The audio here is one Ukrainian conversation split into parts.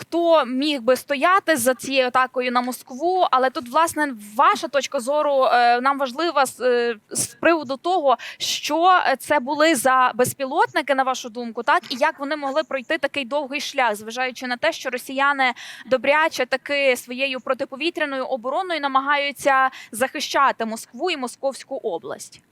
хто міг би стояти за цією атакою на Москву. Але тут, власне, ваша точка зору е, нам важлива е, з приводу того, що це були за безпілотники, на вашу думку, так і як вони могли пройти такий довгий шлях, зважаючи на те, що росіяни добряче таки своєю протиповітряною обороною намагаються захищати Москву і Московську область.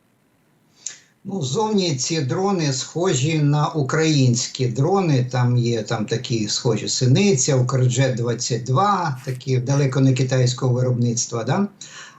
Ну, зовні ці дрони схожі на українські дрони. Там є там такі схожі синиця, Укрджет 22 такі далеко не китайського виробництва. Да?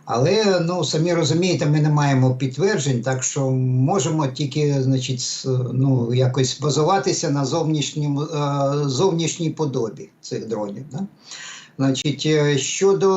Але ну самі розумієте, ми не маємо підтверджень, так що можемо тільки, значить, ну якось базуватися на зовнішньому е, зовнішній подобі цих дронів. Да? Значить, е, щодо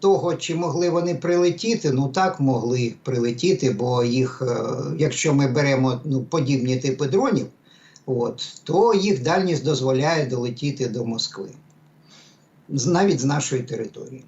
того, чи могли вони прилетіти, ну так могли прилетіти, бо їх, е, якщо ми беремо ну, подібні типи дронів, от, то їх дальність дозволяє долетіти до Москви, навіть з нашої території.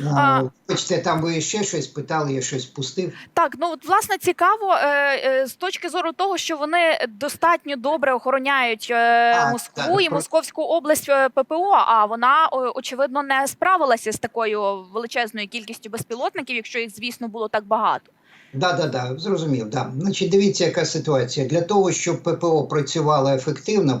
А- А, Хочете, там ви ще щось питали, я щось пустив. Так, ну от власне цікаво е, е, з точки зору того, що вони достатньо добре охороняють е, А, Москву так, і Московську область ППО. А вона очевидно не справилася з такою величезною кількістю безпілотників, якщо їх, звісно, було так багато. Да, да, да, зрозумів. Да. Значить, дивіться, яка ситуація. Для того, щоб ППО працювало ефективно,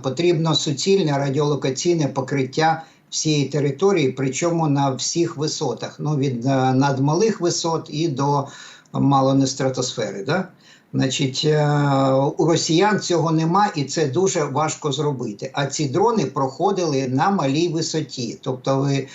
потрібно суцільне радіолокаційне покриття всієї території, причому на всіх висотах, ну від е, надмалих висот і до мало не стратосфери. Да? Значить, е, у росіян цього нема, і це дуже важко зробити. А ці дрони проходили на малій висоті. Тобто, ви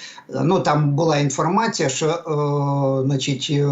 ну там була інформація, що е, значить, е,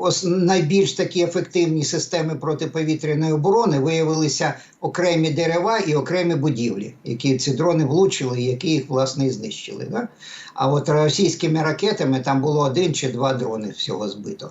ос, найбільш такі ефективні системи протиповітряної оборони виявилися окремі дерева і окремі будівлі, які ці дрони влучили, які їх власне і знищили. Да? А от російськими ракетами там було один чи два дрони всього збито.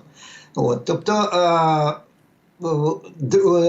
От, тобто. Е,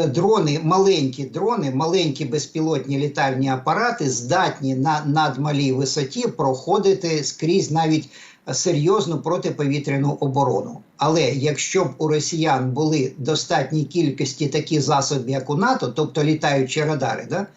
дрони, маленькі дрони, маленькі безпілотні літальні апарати здатні на надмалій висоті проходити скрізь навіть серйозну протиповітряну оборону. Але якщо б у росіян були достатні кількості такі засоби, як у НАТО, тобто літаючі радари, да,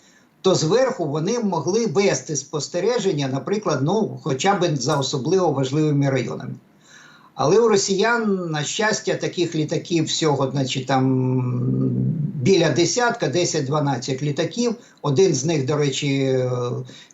то зверху вони могли вести спостереження, наприклад, ну, хоча б за особливо важливими районами. Але у росіян, на щастя, таких літаків всього, значить, там біля десятка, 10-12 літаків. Один з них, до речі, е,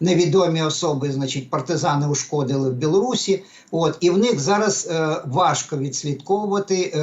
невідомі особи, значить, партизани ушкодили в Білорусі. От, і в них зараз е, важко відслідковувати е,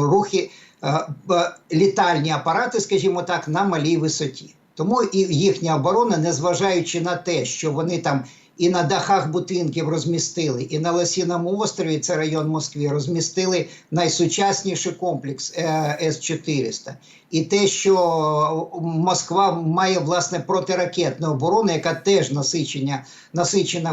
рухи, е, б- літальні апарати, скажімо так, на малій висоті. Тому і їхня оборона, незважаючи на те, що вони там і на дахах будинків розмістили, і на Лосіному острові, це район Москви, розмістили найсучасніший комплекс е, С-400. І те, що Москва має власне протиракетну оборону, яка теж насичена, насичена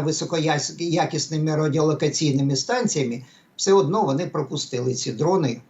високоякісними радіолокаційними станціями, все одно вони пропустили ці дрони.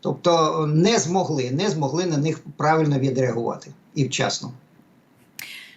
Тобто не змогли, не змогли на них правильно відреагувати і вчасно.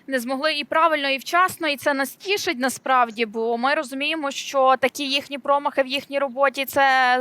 Не змогли і правильно, і вчасно, і це нас тішить насправді, бо ми розуміємо, що такі їхні промахи в їхній роботі це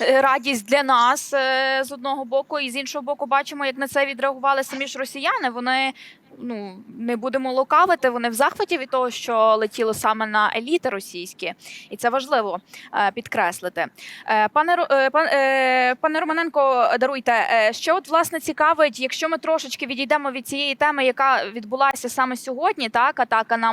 е, радість для нас е, з одного боку, і з іншого боку, бачимо, як на це відреагували самі ж росіяни. Вони. Ну, не будемо лукавити, вони в захваті від того, що летіло саме на еліти російські, і це важливо е, підкреслити. Е, пане е, пане Романенко, даруйте. Ще от власне цікавить, якщо ми трошечки відійдемо від цієї теми, яка відбулася саме сьогодні, так атака на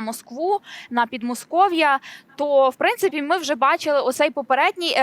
Москву, на Підмосков'я. То в принципі ми вже бачили оцей попередній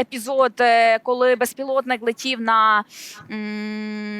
епізод, коли безпілотник летів на,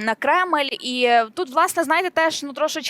на Кремль, і тут, власне, знаєте, теж ну трошечки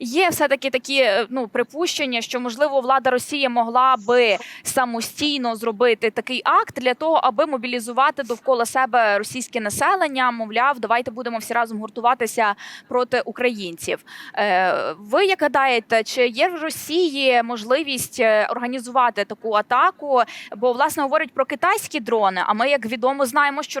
є все таки такі е, ну припущення, що можливо влада Росії могла би самостійно зробити такий акт для того, аби мобілізувати довкола себе російське населення. Мовляв, давайте будемо всі разом гуртуватися проти українців. Е, Ви як гадаєте, чи є в Росії можливість е, організувати таку атаку? Бо власне говорять про китайські дрони. А ми, як відомо, знаємо, що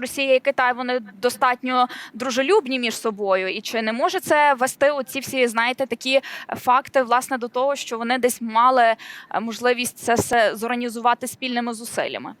Росія і Китай вони достатньо дружелюбні між собою. І чи не може це вести оці всі, знаєте, такі факти, власне, до того, що вони десь мали е, можливість це все зорганізувати спільними зусиллями?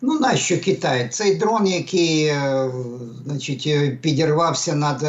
Ну, нащо Китай? Цей дрон, який е, значить, е, підірвався над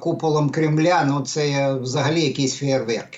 куполом Кремля, ну це взагалі якийсь фейерверк.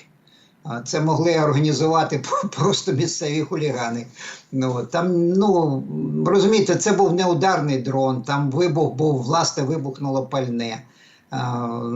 Це могли організувати просто місцеві хулігани. Ну, там, ну, розумієте, це був не ударний дрон, там вибух був, власне, вибухнуло пальне.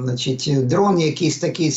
Значить, дрон якийсь такий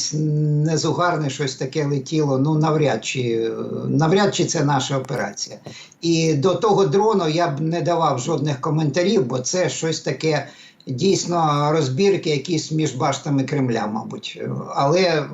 незугарний, щось таке летіло. Ну, навряд чи, навряд чи це наша операція. І до того дрону я б не давав жодних коментарів, бо це щось таке дійсно розбірки, якісь між баштами Кремля, мабуть. Але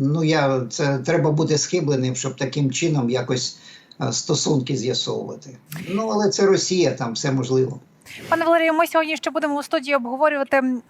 ну я це треба бути схибленим, щоб таким чином якось е, стосунки з'ясовувати. Ну але це Росія, там все можливо. Пане Валерію, ми сьогодні ще будемо у студії обговорювати м,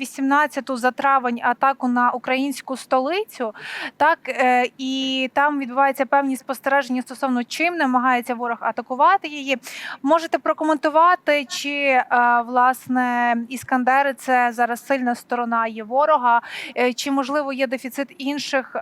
18-ту за травень атаку на українську столицю. Так е, і там відбуваються певні спостереження стосовно чим намагається ворог атакувати її. Можете прокоментувати, чи е, власне іскандери це зараз сильна сторона є ворога, е, чи можливо є дефіцит інших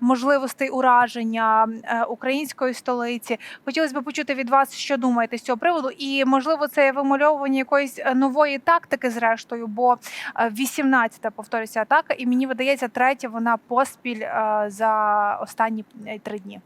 можливостей ураження української столиці? Хотілося б почути від вас, що думаєте з цього приводу, і можливо, це вимальовування якоїсь е, нової тактики, зрештою, бо 18-та, повторюся, атака, і мені видається, третя вона поспіль е, за останні е, три дні.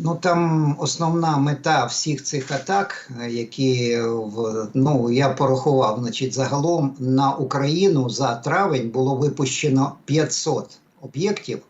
Ну там основна мета всіх цих атак, е, які в ну я порахував, значить, загалом на Україну за травень було випущено 500 об'єктів.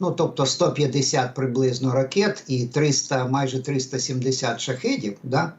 Ну тобто 150 приблизно ракет і 300, майже 370 шахедів. Да?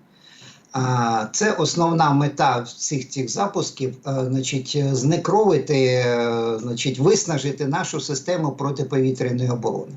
Це основна мета всіх цих запусків, е, значить, знекровити, е, значить, виснажити нашу систему протиповітряної оборони.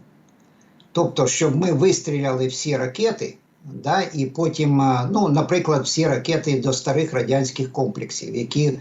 Тобто, щоб ми вистріляли всі ракети, да, і потім, е, ну, наприклад, всі ракети до старих радянських комплексів, які,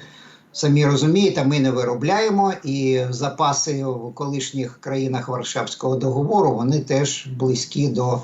самі розумієте, ми не виробляємо, і запаси в колишніх країнах Варшавського договору вони теж близькі до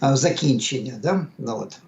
закінчення. Да? Ну, от.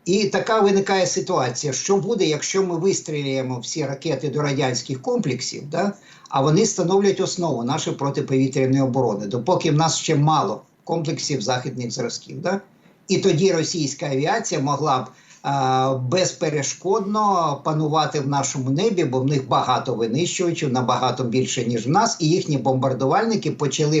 І така виникає ситуація, що буде, якщо ми вистріляємо всі ракети до радянських комплексів, да? а вони становлять основу нашої протиповітряної оборони, допоки в нас ще мало комплексів західних зразків. Да? І тоді російська авіація могла б а, безперешкодно панувати в нашому небі, бо в них багато винищувачів, набагато більше, ніж в нас, і їхні бомбардувальники почали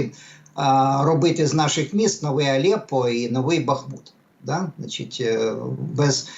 б а, робити з наших міст новий Алеппо і новий Бахмут. Да? Значить, е, без,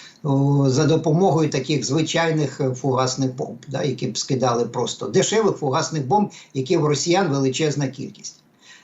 за допомогою таких звичайних е, фугасних бомб, да? які б скидали просто дешевих фугасних бомб, які в росіян величезна кількість.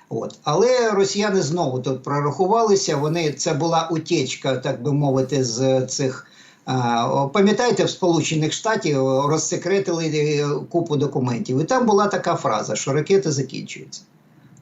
От. Але росіяни знову тут прорахувалися. Вони це була утечка, так би мовити, з цих. а, Пам'ятаєте, в Сполучених Штатів розсекретили е, купу документів, і там була така фраза, що ракети закінчуються.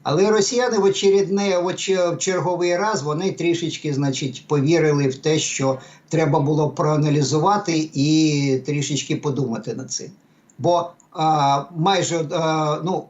Але росіяни в очередне, в черговий раз вони трішечки, значить, повірили в те, що треба було проаналізувати і трішечки подумати над цим. Бо а, майже а, ну,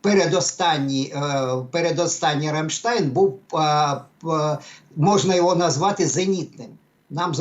передостанній, е, передостанній Рамштайн був, а, п- можна його назвати зенітним. Нам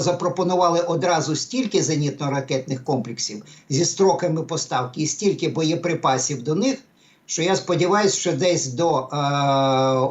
запропонували одразу стільки зенітно-ракетних комплексів зі строками поставки і стільки боєприпасів до них, що я сподіваюся, що десь до е,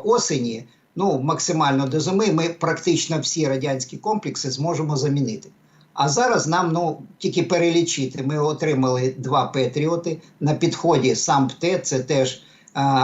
осені, ну максимально до зими, ми практично всі радянські комплекси зможемо замінити. А зараз нам ну тільки перелічити. Ми отримали два Петріоти на підході. Сам ПТ це теж е,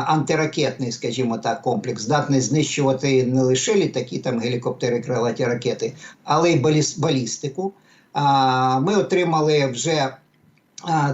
антиракетний, скажімо так, комплекс, здатний знищувати не лише літаки, там гелікоптери, крилаті ракети, але й балістику. Ми отримали вже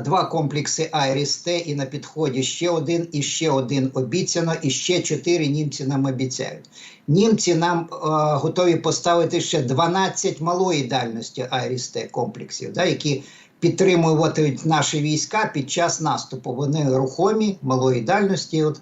два комплекси Айріс-Т і на підході ще один, і ще один обіцяно, і ще чотири німці нам обіцяють. Німці нам е, готові поставити ще 12 малої дальності Айріс-Т комплексів, да, які підтримуватимуть наші війська під час наступу. Вони рухомі, малої дальності. От.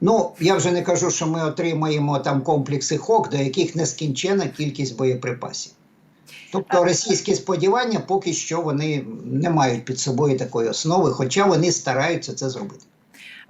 Ну, я вже не кажу, що ми отримаємо там комплекси ХОК, до яких нескінчена кількість боєприпасів. Тобто російські сподівання поки що вони не мають під собою такої основи, хоча вони стараються це зробити.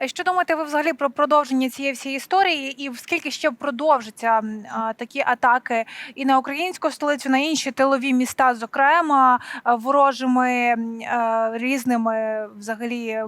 Що думаєте ви взагалі про продовження цієї всієї історії, і скільки ще продовжаться а, такі атаки і на українську столицю, на інші тилові міста, зокрема ворожими а, різними взагалі а,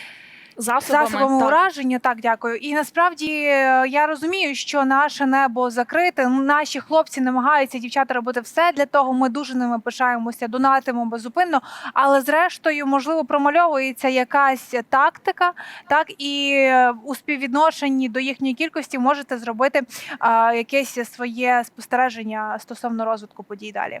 засобами. засобами так. ураження. Так, дякую. І насправді е, я розумію, що наше небо закрите. Наші хлопці намагаються дівчата робити все для того. Ми дуже ними пишаємося, донатимо безупинно. Але зрештою, можливо, промальовується якась тактика, так і е, у співвідношенні до їхньої кількості можете зробити а, якесь своє спостереження стосовно розвитку подій далі.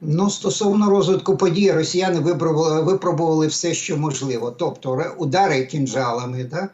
Ну, стосовно розвитку подій, росіяни випробували, випробували все, що можливо. Тобто удари кінжалами, да?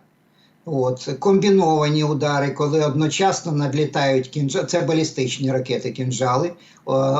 От, комбіновані удари, коли одночасно надлітають кінжали, це балістичні ракети кінжали,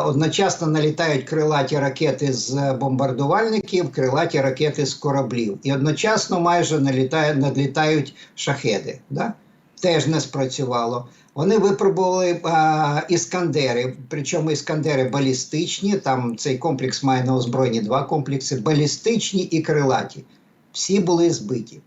одночасно налітають крилаті ракети з бомбардувальників, крилаті ракети з кораблів. І одночасно майже налітає, надлітають шахеди. Да? Теж не спрацювало. Вони випробували а, іскандери, причому іскандери балістичні. Там цей комплекс має на озброєнні два комплекси: балістичні і крилаті. Всі були збиті.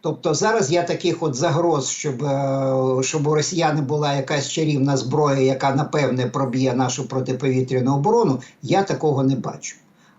Тобто зараз я таких от загроз, щоб, е, щоб у росіяни була якась чарівна зброя, яка напевне проб'є нашу протиповітряну оборону, я такого не бачу.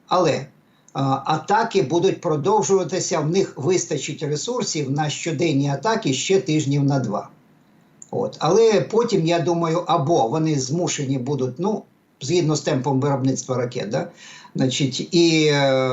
Але е, атаки будуть продовжуватися, в них вистачить ресурсів на щоденні атаки ще тижнів на два. От. Але потім, я думаю, або вони змушені будуть, ну, згідно з темпом виробництва ракет, да? значить, і е,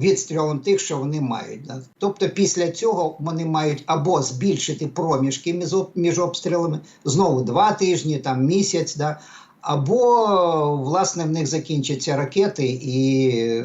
відстрілом тих, що вони мають. Да? Тобто після цього вони мають або збільшити проміжки між, між обстрілами, знову два тижні, там місяць, да? або власне в них закінчаться ракети, і е,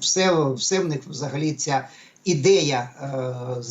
все, все в них взагалі ця ідея е,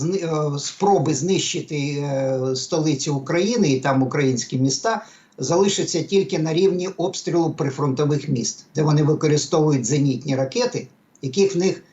е, спроби знищити е, столицю України і там українські міста залишиться тільки на рівні обстрілу прифронтових міст, де вони використовують зенітні ракети, яких в них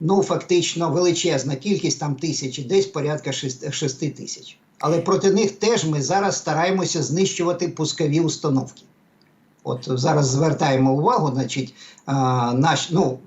ну фактично величезна кількість, там тисячі, десь порядка 6 тисяч. Але проти них теж ми зараз стараємося знищувати пускові установки. От зараз звертаємо увагу, значить, наш, ну,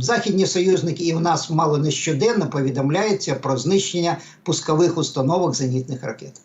західні союзники і в нас мало не щоденно повідомляється про знищення пускових установок зенітних ракет.